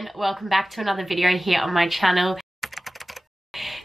and welcome back to another video here on my channel.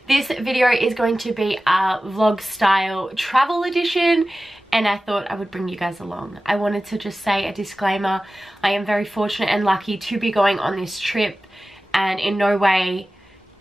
This video is going to be a vlog style travel edition and I thought I would bring you guys along. I wanted to just say a disclaimer. I am very fortunate and lucky to be going on this trip and in no way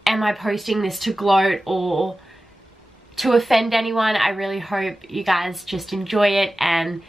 am I posting this to gloat or to offend anyone. I really hope you guys just enjoy it and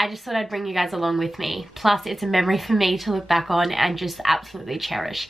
I just thought I'd bring you guys along with me. Plus, it's a memory for me to look back on and just absolutely cherish.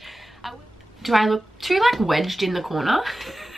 Do I look too like wedged in the corner?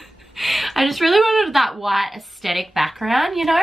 I just really wanted that white aesthetic background, you know?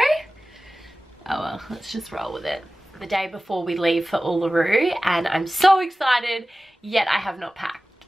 Oh well, let's just roll with it. The day before we leave for Uluru and I'm so excited, yet I have not packed.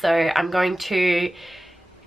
So I'm going to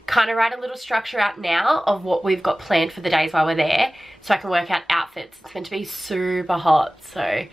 kind of write a little structure out now of what we've got planned for the days while we're there so I can work out outfits. It's going to be super hot so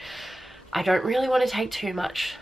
I don't really want to take too much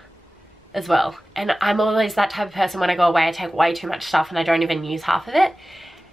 as well. And I'm always that type of person when I go away I take way too much stuff and I don't even use half of it.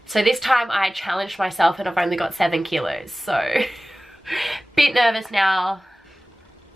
So this time I challenged myself and I've only got seven kilos so bit nervous now.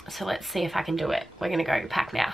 So let's see if I can do it. We're going to go pack now.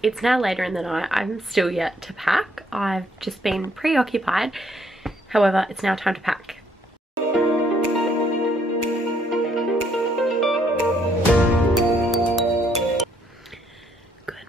It's now later in the night. I'm still yet to pack. I've just been preoccupied. However, it's now time to pack. Good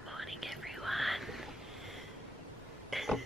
morning, everyone.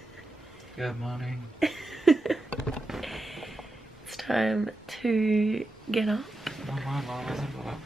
Good morning. it's time to get up. Oh,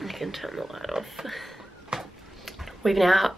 I can turn the light off. We've now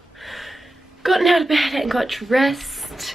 gotten out of bed and got dressed.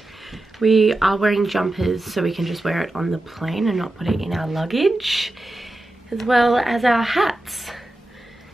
We are wearing jumpers so we can just wear it on the plane and not put it in our luggage. As well as our hats.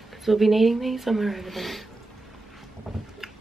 Because we'll be needing these when we're over there.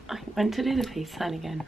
I went to do the peace sign again.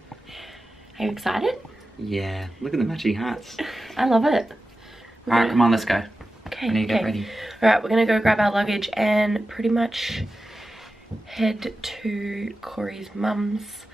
Are you excited? Yeah, look at the matching hats. I love it. Alright, come on, let's go. Okay, We need to okay. get ready. Alright, we're gonna go grab our luggage and pretty much head to Corey's mum's.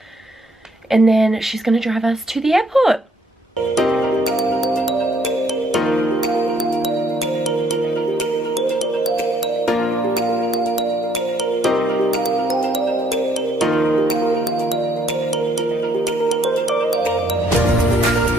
And then she's gonna drive us to the airport.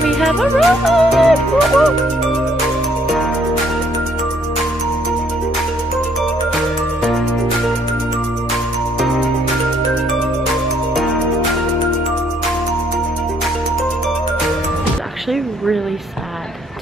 We have arrived! Woo.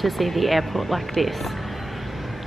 To see the airport like this.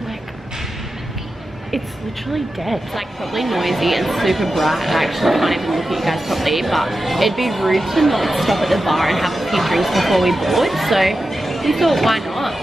Like, it's literally dead. It's like probably noisy and super bright. I actually can't even look at you guys properly, but it'd be rude to not stop at the bar and have a few drinks before we board. So we thought, why not?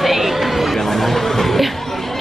See,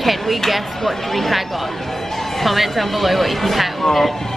can we guess what drink I got? Comment down below what you think I ordered.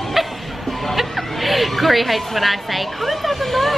Corey hates when I say, comment down below.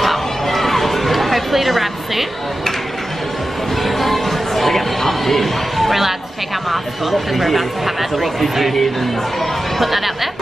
Well, hopefully it arrives soon. Look how pumped it is. We're allowed to take our masks off because we're about to have our It's a lot drink. busier here. Put that out there.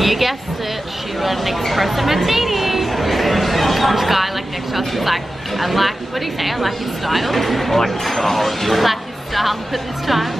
You guessed it, she ordered an espresso martini. This guy like next to us was like, I like, what do you say? I like his style. I like the style. Like his style at this time.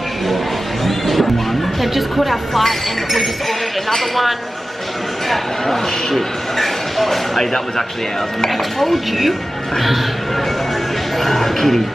They've just caught our flight and we just ordered another one. Oh, shit. Hey, that was actually ours. I told you. Kitty.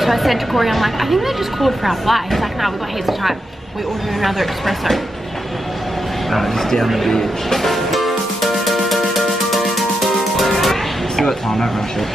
So I said to Corey, I'm like, I think they just called for our flight. He's like, no, we've got heaps of time. We ordered another espresso. Alright, just down the beer. Still got time, don't rush it.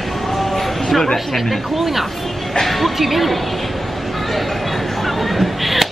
It's Still not about rushing 10 it, they're calling us. What do you mean?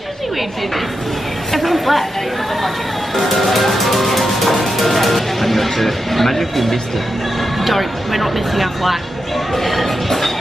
Usually we do this. Everyone's left. I'm going to... Imagine if we missed it. Don't. We're not missing our flight.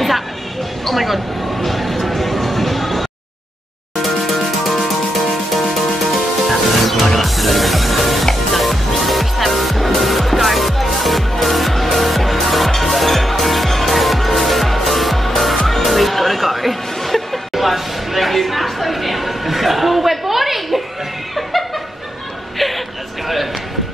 Is that... Oh my god.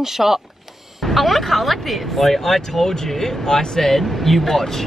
In shock. I want a car like this. Wait, I told you, I said, you watch.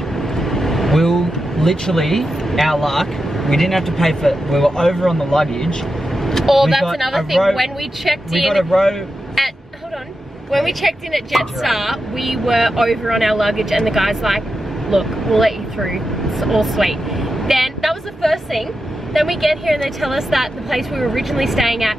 We'll literally, our luck, we didn't have to pay for, we were over on the luggage. Or We that's another thing. row- when we checked We in got a row, at hold on. When we checked in at Jetstar, we were over on our luggage and the guy's like, look, we'll let you through. It's all sweet. Then that was the first thing. Then we get here and they tell us that the place we were originally staying at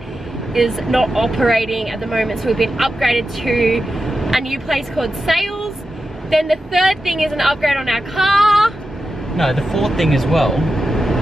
is not operating at the moment, so we've been upgraded to a new place called Sails. Then the third thing is an upgrade on our car. no, the fourth thing as well,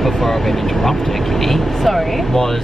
before I get interrupted, Kitty, Sorry. was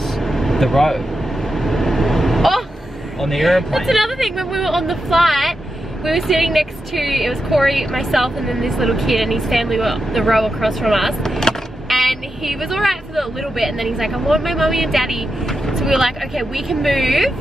the row Oh, on the airplane. That's another thing. When we were on the flight, we were sitting next to it was Corey, myself, and then this little kid and his family were the row across from us. And he was alright for a little bit, and then he's like, "I want my mommy and daddy." So we were like, "Okay, we can move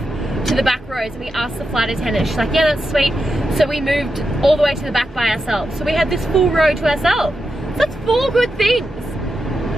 to the back rows." And we asked the flight attendant. She's like, "Yeah, that's sweet." So we moved all the way to the back by ourselves. So we had this full row to ourselves. So that's four good things.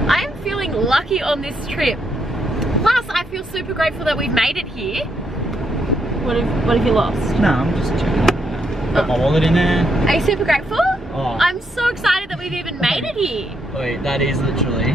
I am feeling lucky on this trip. Plus, I feel super grateful that we've made it here. What have, what have you lost? No, I'm just checking it out. Got my wallet in there. Are you super grateful? Oh. I'm so excited that we've even made it here. Wait, that is literally.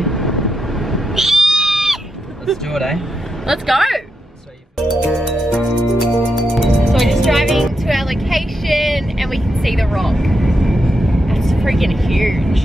Let's do it, eh? Let's go. So we're just driving to our location and we can see the rock. That's freaking huge.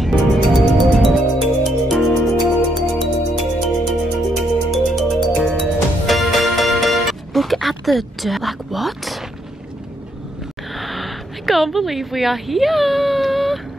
Look at the dirt. Like what? I can't believe we are here.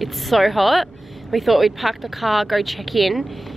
It's so hot. We thought we'd park the car, go check in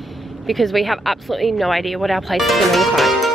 because we have absolutely no idea what our place is going to look like.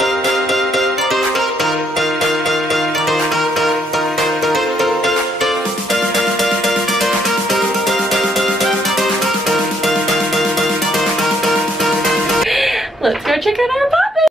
Let's go check out our apartment.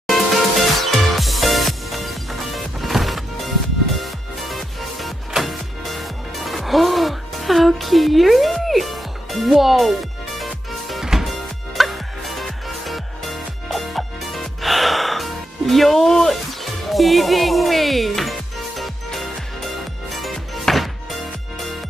Oh, how cute. Whoa. You're kidding me.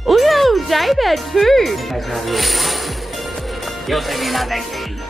Oh, daybed too. You're saying not that greedy.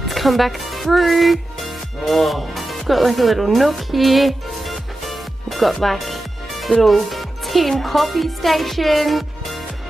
Let's come back through. Oh. We've got like a little nook here. We've got like little tin coffee station.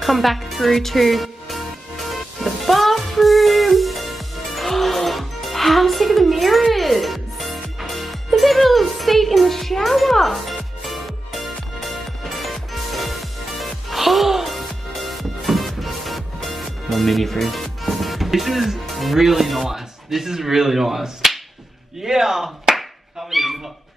Come back through to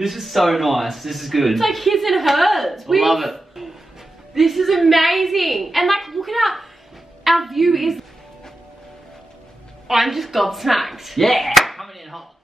This is so nice. This is good. It's like his and hers. I love it. This is amazing. And like, look at our, our view is, I'm just gobsmacked. Yeah. Coming in hot.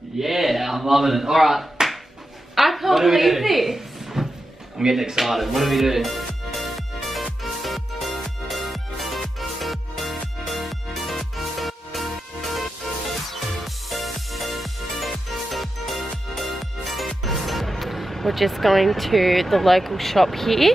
Yeah, I'm loving it. All right. I can't we believe this. I'm getting excited. What do we do? We're just going to the local shop here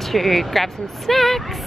to grab some snacks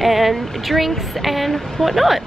and drinks and whatnot.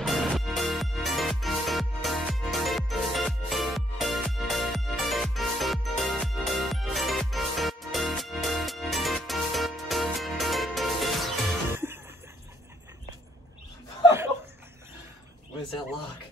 Where's that lock?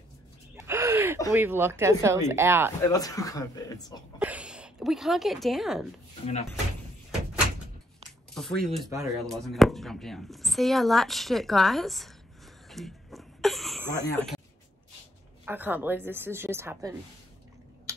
We've locked ourselves out. And I took my pants off. We can't get down. I'm gonna. Before you lose battery, otherwise I'm gonna have to jump down. See, I latched it, guys. Right now, okay. I can't believe this has just happened.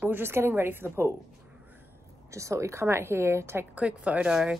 We were just getting ready for the pool. Just thought we'd come out here, take a quick photo,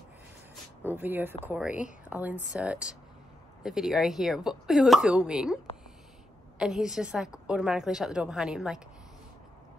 or video for Corey. I'll insert the video here of what we were filming. And he's just like automatically shut the door behind him, like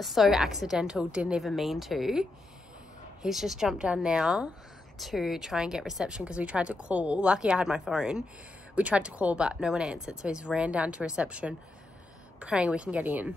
so accidental, didn't even mean to. He's just jumped down now to try and get reception because we tried to call. Lucky I had my phone. We tried to call, but no one answered. So he's ran down to reception, praying we can get in.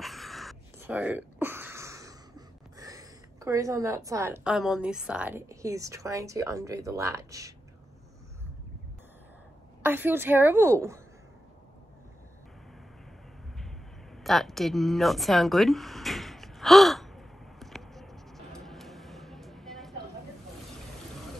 So, Corey's on that side. I'm on this side. He's trying to undo the latch I feel terrible. That did not sound good.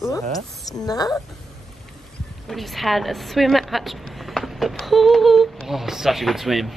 Oops, no. We just had a swim at the pool. Oh, such a good swim.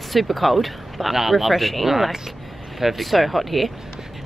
Super cold, but Nah, I loved it. refreshing. Nice. Like Perfect. so hot here.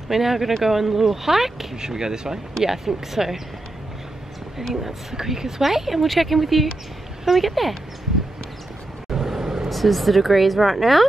We're now gonna go on a little hike. Should we go this way? Yeah, I think so. I think that's the quickest way, and we'll check in with you when we get there. This is the degrees right now.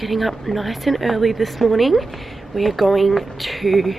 Getting up nice and early this morning. We are going to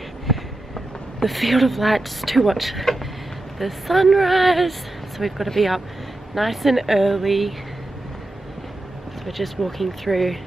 the Field of Lights to watch the sunrise. So we've got to be up nice and early. So we're just walking through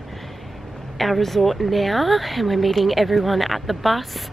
our resort now and we're meeting everyone at the bus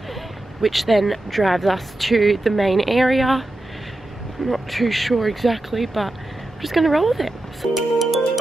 which then drives us to the main area. I'm not too sure exactly but I'm just going to roll with it.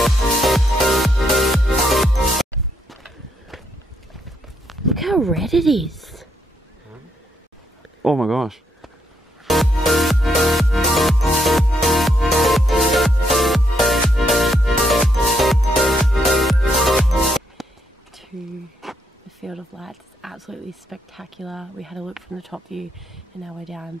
View and now we're down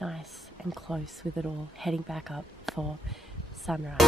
nice and close with it all, heading back up for sunrise.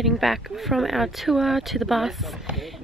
Heading back from our tour to the bus.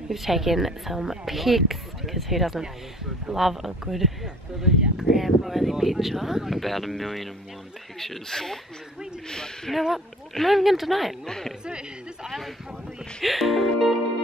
We've taken some pics because who doesn't love a good gram worthy picture? About a million and one pictures. You know what? I'm not even going to deny it.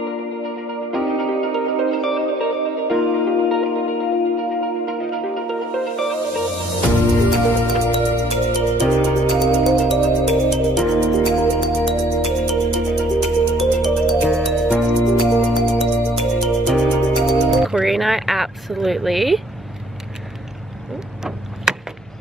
And I absolutely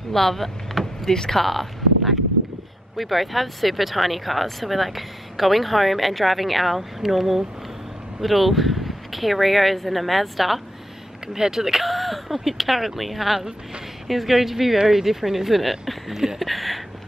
love this car. Like, we both have super tiny cars, so we're like going home and driving our normal little Kia Rios and a Mazda compared to the car we currently have is going to be very different, isn't it? Yeah.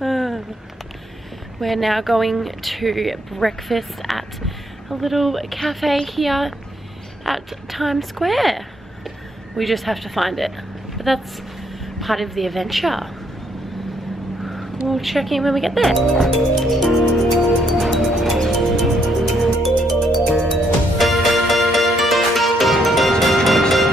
Ah. We're now going to breakfast at a little cafe here at Times Square. We just have to find it. But that's part of the adventure. We'll check in when we get there.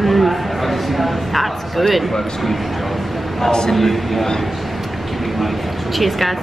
Mm. That's good. Cheers, guys.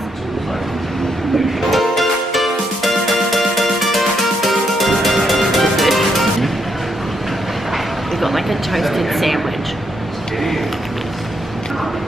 We got like a toasted sandwich.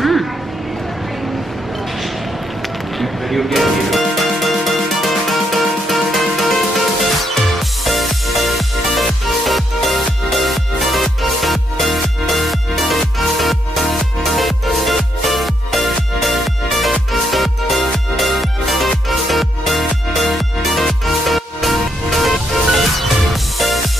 Hmm. You'll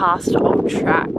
past old track.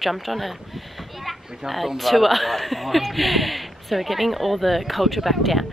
Jumped on jumped Uh, tour. So we're getting all the culture back down,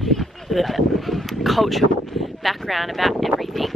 the cultural background about everything.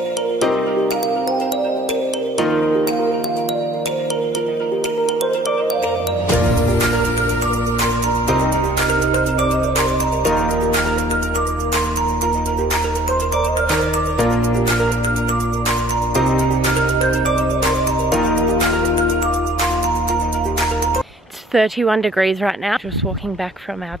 31 degrees right now. Just walking back from our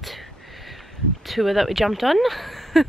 tour that we jumped on.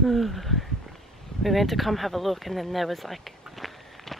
we went to come have a look and then there was like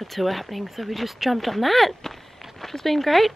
a tour happening so we just jumped on that which has been great.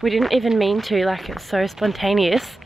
We didn't even mean to like it was so spontaneous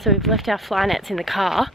so we've left our fly nets in the car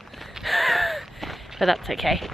but that's okay.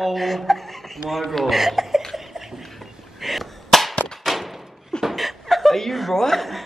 Oh my god. Are you right?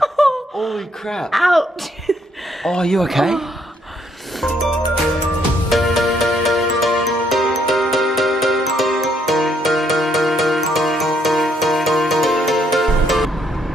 Oh. Holy crap. Out! Oh, are you okay?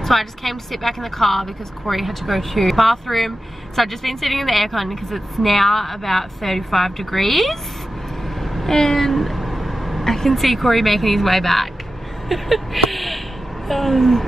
So I just came to sit back in the car because Corey had to go to the bathroom. So I've just been sitting in the aircon because it's now about 35 degrees. And I can see Corey making his way back. um,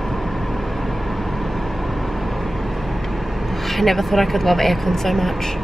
I never thought I could love aircon so much.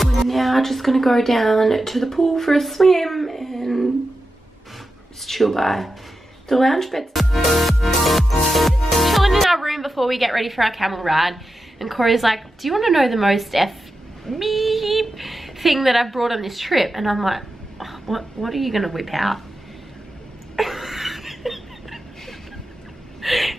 We're now just gonna go down to the pool for a swim just chill by the lounge beds. Chilling in our room before we get ready for our camel ride. And Corey's like, do you wanna know the most F beep thing that I've brought on this trip? And I'm like, "Oh, what, what are you gonna whip out?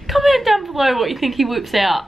Comment down below what you think he whips out.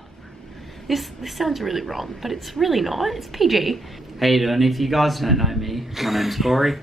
This, this sounds really wrong, but it's really not. It's PG. Hey, you doing? If you guys don't know me, my name's Corey,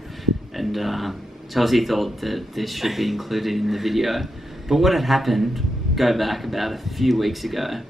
and uh, Chelsea thought that this should be included in the video. But what had happened, go back about a few weeks ago,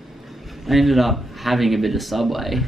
I ended up having a bit of Subway,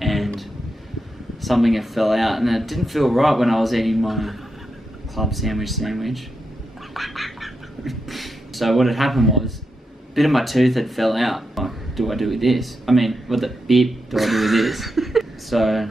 and something had fell out, and it didn't feel right when I was eating my club sandwich sandwich. so what had happened was, a bit of my tooth had fell out. What do I do with this? I mean, what the bit do I do with this? So,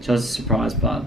she was surprised, but I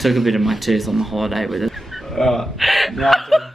took a bit of my tooth on the holiday with it. Uh,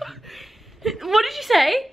What did you say?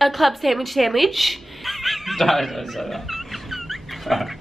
A club sandwich sandwich? don't, don't say that.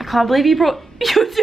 I can't believe you brought your tooth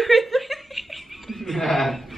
with you.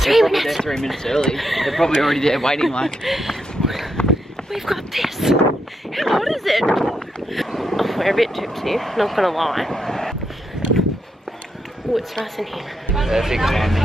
Three Probably minutes. there three minutes early. They're probably already there waiting like. We've got this. How old is it? Oh, we're a bit tipsy, not gonna lie. Oh, it's nice in here. Perfect timing.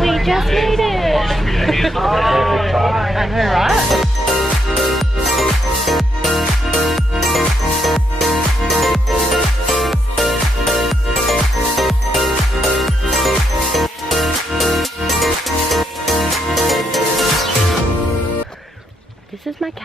We just made it. I know, right?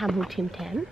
This is Tim Tam.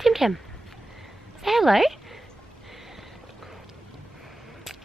Tim Tam, say hello.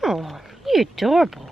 Oh, you're adorable.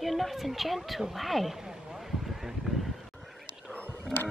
You're nice and gentle, hey?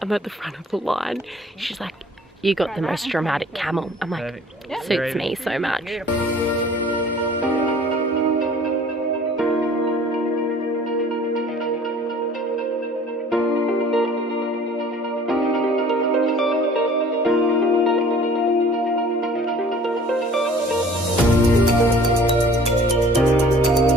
I'm at the front of the line. She's like, you got the most dramatic camel. I'm like, suits me so much.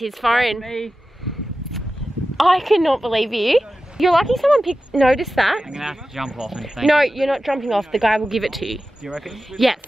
His phone. I cannot believe you. You're lucky someone picked noticed that. I'm gonna have to jump off and thank No, you're not jumping off. The guy will give it to you. you. You reckon? Yes.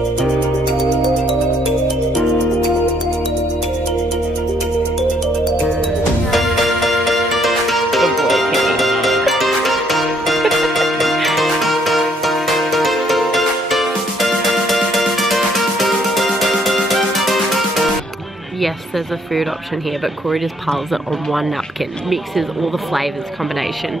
There's a food option here, but Corey just piles it on one napkin, mixes all the flavors combination.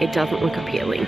It doesn't look appealing.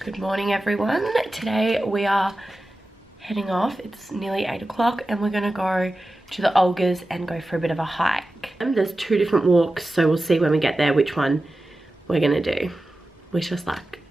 Good morning, everyone. Today we are heading off. It's nearly 8 o'clock and we're going to go to the Olgas and go for a bit of a hike. And there's two different walks, so we'll see when we get there which one we're going to do. Wish us luck.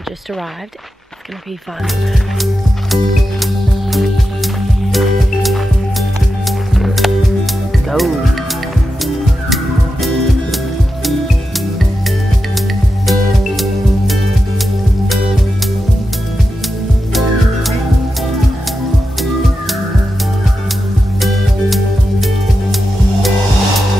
We just arrived. It's gonna be fun. Let's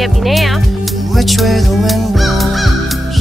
get me now. Which way the wind blows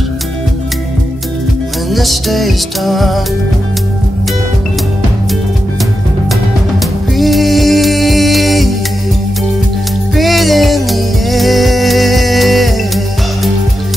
when this day is done. Breathe, breathe in the air.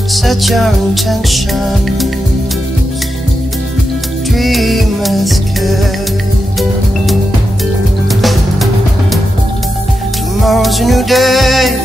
Set your intentions. Dream with care. tomorrow's a new day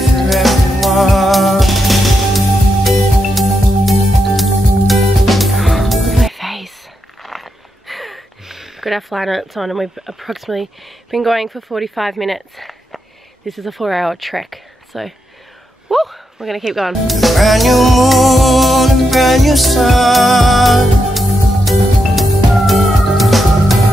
our fly on and we've approximately been going for 45 minutes. This is a four hour trek. So, woo, we're gonna keep going.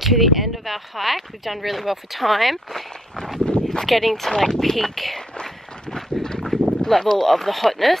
To the end of our hike. We've done really well for time. It's getting to like peak level of the hotness.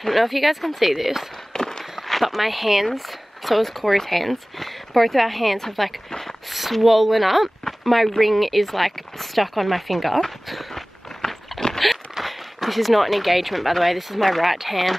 I don't know if you guys can see this, but my hands, so is Corey's hands, both of our hands have like swollen up. My ring is like stuck on my finger. This is not an engagement, by the way. This is my right hand.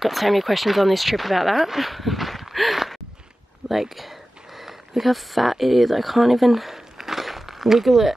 Got so many questions on this trip about that. like, look how fat it is. I can't even wiggle it.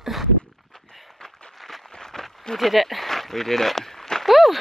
We did it. We did it. Woo!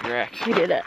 Correct. We did it.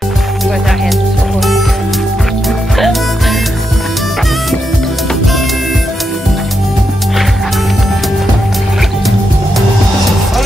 Both our hands are swollen.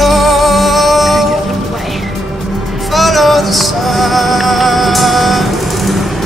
Follow, Way. follow the sun.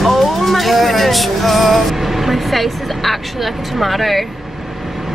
Oh my goodness. Face is actually like a tomato.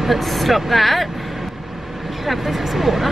Let's stop that. Can I please have some water?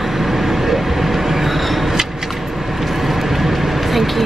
Thank you.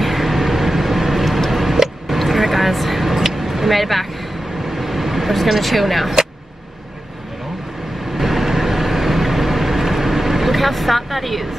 Alright guys, we made it back. We're just gonna chill now. Look how fat that is.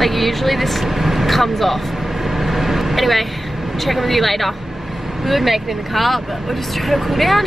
Like usually this comes off. Anyway, check in with you later. We would make it in the car, but we're just trying to cool down.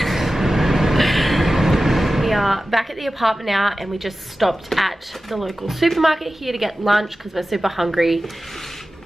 we are back at the apartment now and we just stopped at the local supermarket here to get lunch because we're super hungry.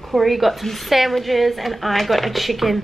Corey got some sandwiches and I got a chicken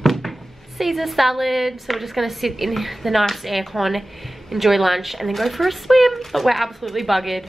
Caesar salad. So we're just gonna sit in the nice aircon, enjoy lunch and then go for a swim. But we're absolutely buggered.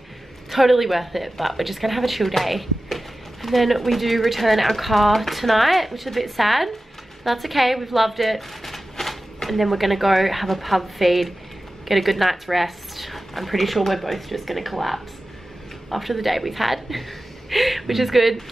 Totally worth it, but we're just gonna have a chill day. And then we do return our car tonight, which is a bit sad. That's okay, we've loved it. And then we're gonna go have a pub feed, get a good night's rest. I'm pretty sure we're both just gonna collapse after the day we've had, which is mm. good.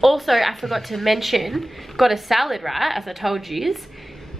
Also, I forgot to mention, got a salad, right, as I told you.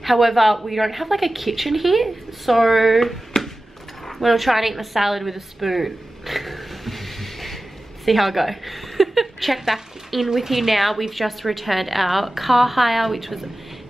However, we don't have like a kitchen here, so I'm gonna try and eat my salad with a spoon. See how I go. Check back in with you now. We've just returned our car hire, which was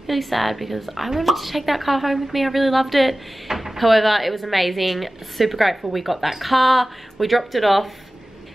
really sad because I wanted to take that car home with me. I really loved it. However, it was amazing. Super grateful we got that car. We dropped it off.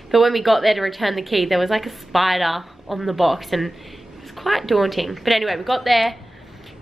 But when we got there to return the key, there was like a spider on the box and it was quite daunting. But anyway, we got there,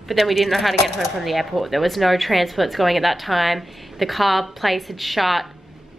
but then we didn't know how to get home from the airport. There was no transports going at that time. The car place had shut.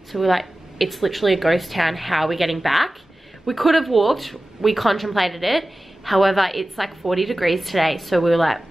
So we're like, it's literally a ghost town. How are we getting back? We could have walked. We contemplated it. However, it's like 40 degrees today. So we were like,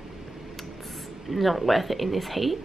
it's not worth it in this heat.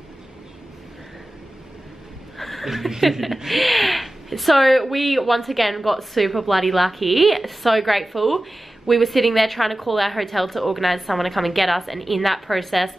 so we once again got super bloody lucky. So grateful. We were sitting there trying to call our hotel to organize someone to come and get us. And in that process,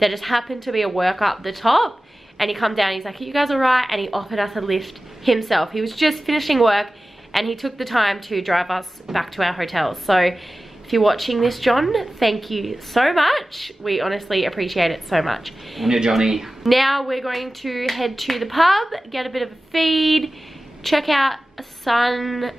there just happened to be a worker up the top. And he come down, he's like, are you guys all right? And he offered us a lift himself. He was just finishing work and he took the time to drive us back to our hotel. So if you're watching this, John, thank you so much. We honestly appreciate it so much. On your Johnny. Now we're going to head to the pub, get a bit of a feed, check out a sunset.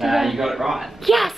Uh, you got it right. Yes!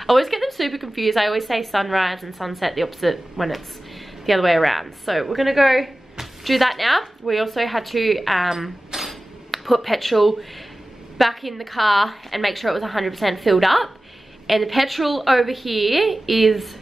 I always get them super confused. I always say sunrise and sunset the opposite when it's the other way around. So we're gonna go do that now. We also had to um, put petrol back in the car and make sure it was 100% filled up. And the petrol over here is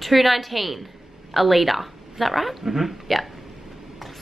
2.19 a litre. Is that right? Mm-hmm. Yeah.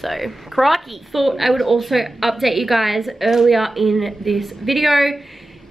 So, crikey. Thought I would also update you guys earlier in this video.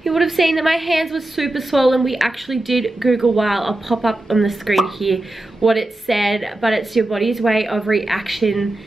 You would have seen that my hands were super swollen. We actually did Google while. I'll pop up on the screen here what it said. But it's your body's way of reaction,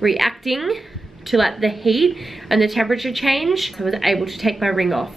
reacting to like the heat and the temperature change. So I was able to take my ring off,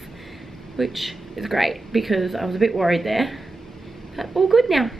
which is great because I was a bit worried there. But all good now.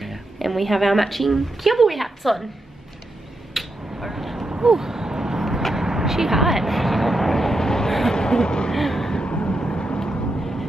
Yeah. And we have our matching cowboy hats on. Ooh, she hot.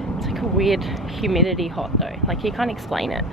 it's like a weird humidity hot though. Like you can't explain it.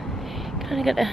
Kind of gotta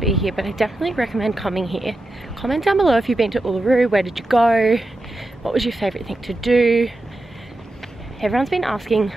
be here, but I definitely recommend coming here. Comment down below if you've been to Uluru, where did you go? What was your favorite thing to do? Everyone's been asking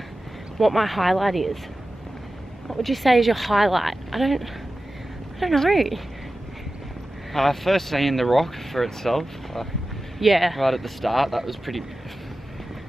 what my highlight is. What would you say is your highlight? I don't, I don't know. Uh, first seeing the rock for itself, uh, Yeah, right at the start, that was pretty.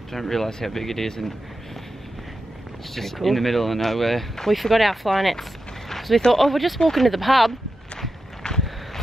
Don't realise how big it is, and it's just cool. in the middle of nowhere. we forgot our fly nets. So we thought, oh, we'll just walk into the pub.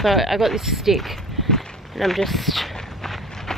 So I got this stick and I'm just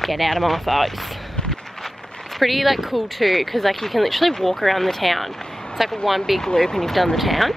get out of my face. Pretty like cool too because like you can literally walk around the town. It's like one big loop and you've done the town.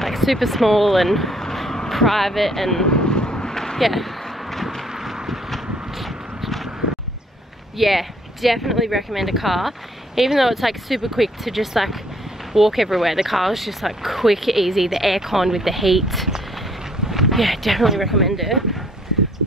Like super small and private and yeah. Yeah, definitely recommend a car. Even though it's like super quick to just like walk everywhere. The car is just like quick, easy, the aircon with the heat. Yeah, definitely recommend it.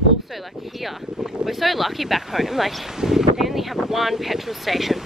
Also like here, we're so lucky back home, like they only have one petrol station,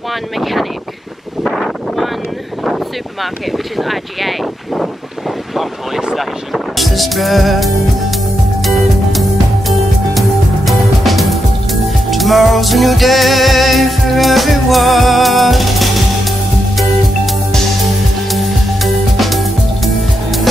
one mechanic, one supermarket, which is IGA. One police station. Tomorrow's a new day for everyone.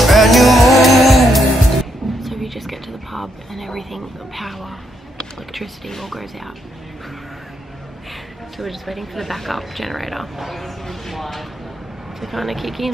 Brand new electricity all goes out. So we're just waiting for the backup generator to kind of kick in.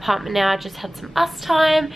Apartment now. Just had some us time.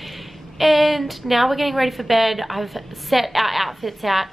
And now we're getting ready for bed. I've set our outfits out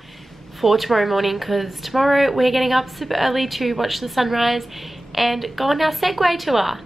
for tomorrow morning because tomorrow we're getting up super early to watch the sunrise and go on our Segway tour.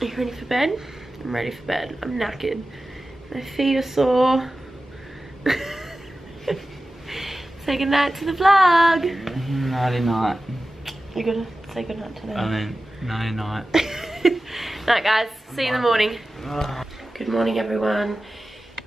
Are you ready for bed? I'm ready for bed. I'm knackered. My feet are sore. Say goodnight to the vlog. Nighty night. You're gonna say goodnight to I them. mean, nighty night. Night guys, see you in the morning. Good morning everyone.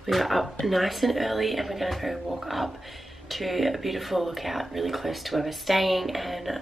We are up nice and early and we're gonna go walk up to a beautiful lookout really close to where we're staying and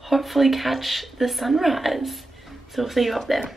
hopefully catch the sunrise. So we'll see you up there.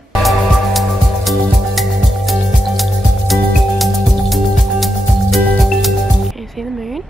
Can you see the moon?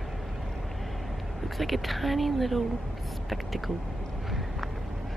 Looks like a tiny little spectacle.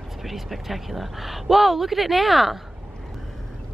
It's pretty spectacular. Whoa, look at it now!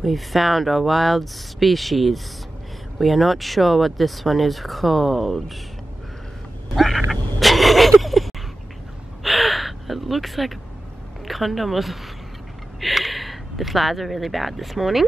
We've found a wild species. We are not sure what this one is called. it looks like a condom or something. The flies are really bad this morning.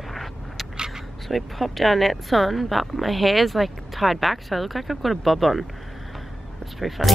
So we popped our nets on, but my hair's like tied back, so I look like I've got a bob on. That's pretty funny.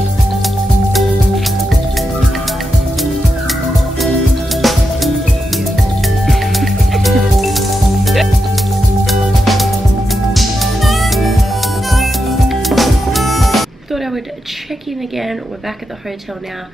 thought I would check in again. We're back at the hotel now,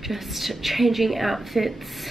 just changing outfits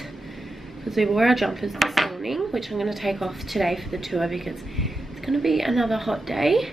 because we wore our jumpers this morning, which I'm going to take off today for the tour because it's going to be another hot day.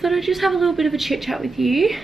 Thought I'd just have a little bit of a chit chat with you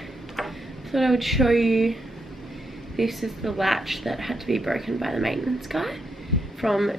Thought I would show you this is the latch that had to be broken by the maintenance guy from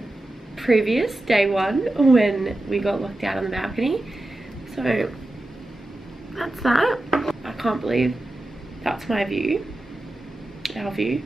previous day one when we got locked out on the balcony. So that's that. I can't believe that's my view, our view.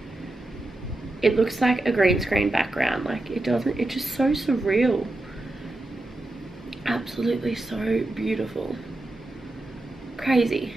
It looks like a green screen background, like it doesn't, it's just so surreal. Absolutely so beautiful. Crazy.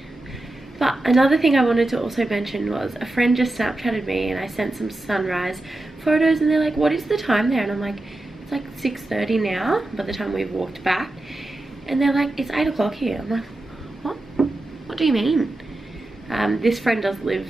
But another thing I wanted to also mention was a friend just Snapchatted me and I sent some sunrise photos and they're like, what is the time there? And I'm like, it's like 6.30 now by the time we've walked back. And they're like, it's 8 o'clock here. I'm like, what? What do you mean? Um, this friend does live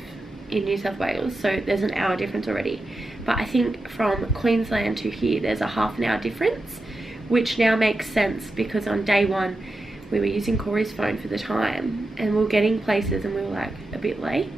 in New South Wales, so there's an hour difference already. But I think from Queensland to here, there's a half an hour difference, which now makes sense because on day one, we were using Corey's phone for the time and we were getting places and we were like a bit late.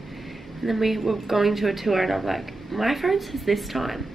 And then we were going to a tour and I'm like, my phone says this time.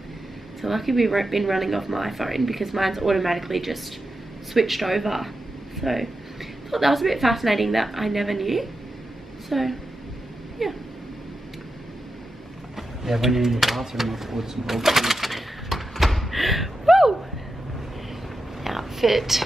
So lucky we've been running off my phone because mine's automatically just switched over. So I thought that was a bit fascinating that I never knew. So yeah. Yeah, when you're in the bathroom, I've ordered some hot Woo! Outfit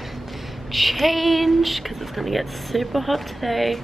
change because it's gonna get super hot today.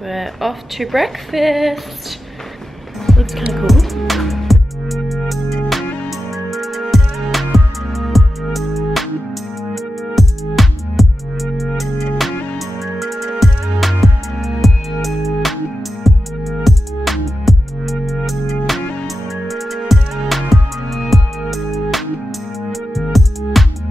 We're off to breakfast. Looks kind of cool.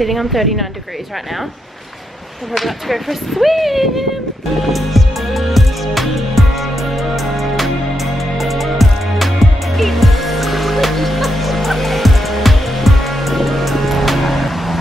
Sitting on 39 degrees right now. And we're about to go for a swim.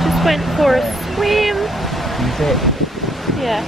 Just went for a swim. Yeah.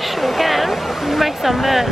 Sure can. My sunburn.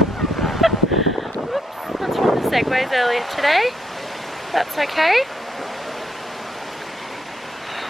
Whoops, that's from the segways earlier today. That's okay.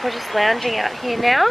We're just lounging out here now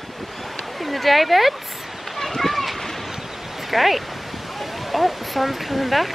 in the day beds. It's great. Oh, the sun's coming back.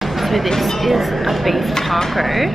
So this is a beef taco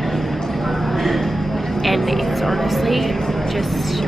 and it's honestly just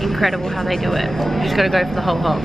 incredible how they do it. You just gotta go for the whole hog.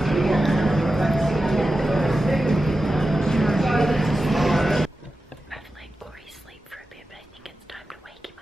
I've let Corey sleep for a bit, but I think it's time to wake him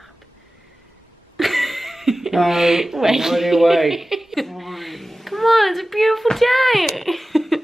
up. No, Wake. I'm already awake. Come on, it's a beautiful day.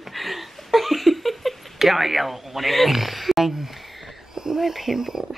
My pimple.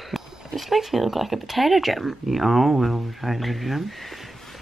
This makes me look like a potato gem. Oh, well, potato jam.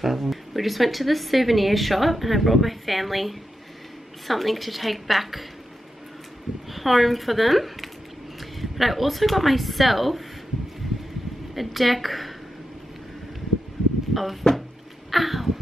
Um, we just went to the souvenir shop and I brought my family something to take back home for them. But I also got myself a deck of, ow,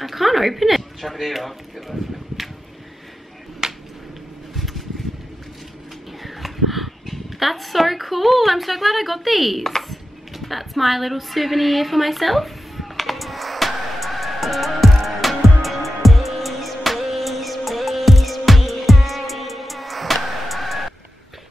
I can't open it. Chuck it here, I'll get that. That's so cool. I'm so glad I got these. That's my little souvenir for myself.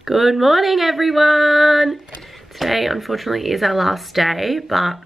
Good morning, everyone. Today, unfortunately, is our last day, but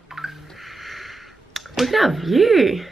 look at our view.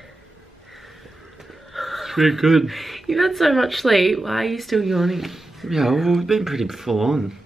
It's pretty good. You've had so much sleep. Why are you still yawning? Yeah, well, we've been pretty full on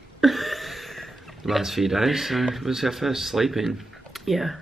last few days, so it was our first sleep in. Yeah,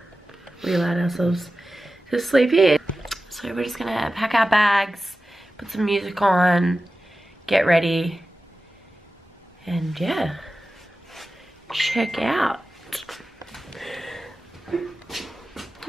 we allowed ourselves to sleep in. So we're just gonna pack our bags, put some music on, get ready, and yeah, check out.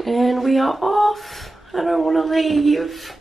And we are off. I don't want to leave.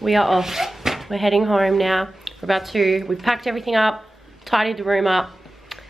We are off. We're heading home now. We're about to, we've packed everything up, tidied the room up,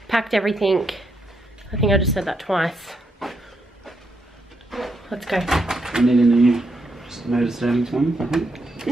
packed everything. I think I just said that twice. Let's go. Need a new motor starting time, I think.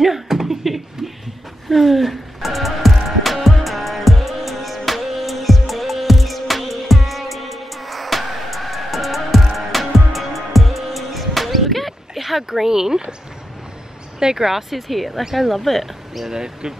No. how green their grass is here. Like, I love it. Yeah, they're good.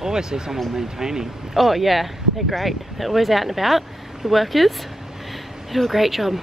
Always see someone maintaining. Oh, yeah, they're great. They're always out and about. The workers, they do a great job. We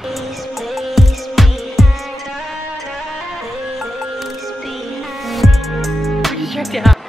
just checked it out.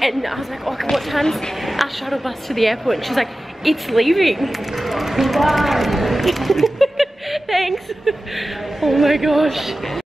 And I was like, oh, what time's our shuttle bus to the airport? And she's like, it's leaving. Thanks. Oh my gosh.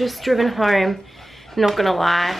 Just driven home. Not gonna lie.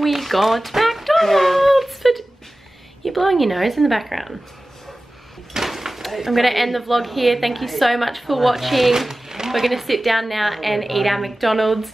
We got McDonald's. For You're blowing your nose in the background. I'm gonna end the vlog here. Thank you so much for watching. We're gonna sit down now and eat our McDonald's.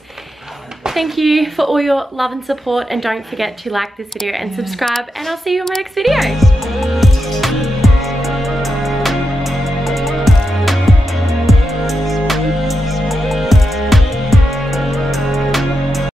Thank you for all your love and support and don't forget to like this video and subscribe and I'll see you in my next video.